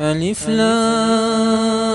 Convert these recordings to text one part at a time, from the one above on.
ألف لام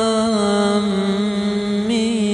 ميم.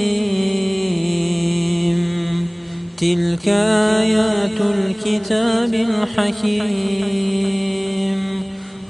تلك آيات الكتاب الحكيم.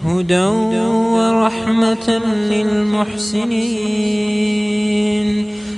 هدى ورحمة للمحسنين.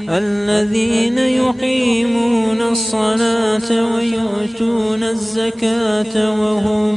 الذين يقيمون الصلاة ويؤتون الزكاة وهم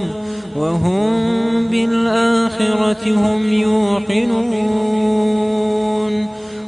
وهم بالآخرة هم يوقنون.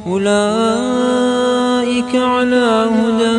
أولئك على هدى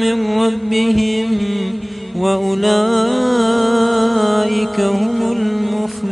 من ربهم وأولئك هم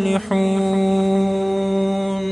المفلحون.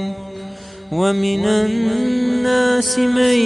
ومن الناس من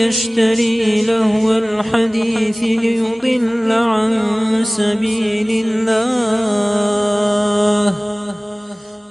يشتري لهو الحديث ليضل عن سبيل الله.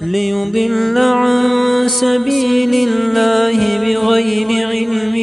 ليضل عن سبيل الله بغير علم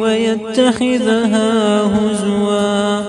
ويتخذها هزوا.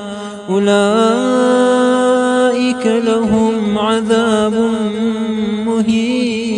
أولئك لهم عذاب مهين.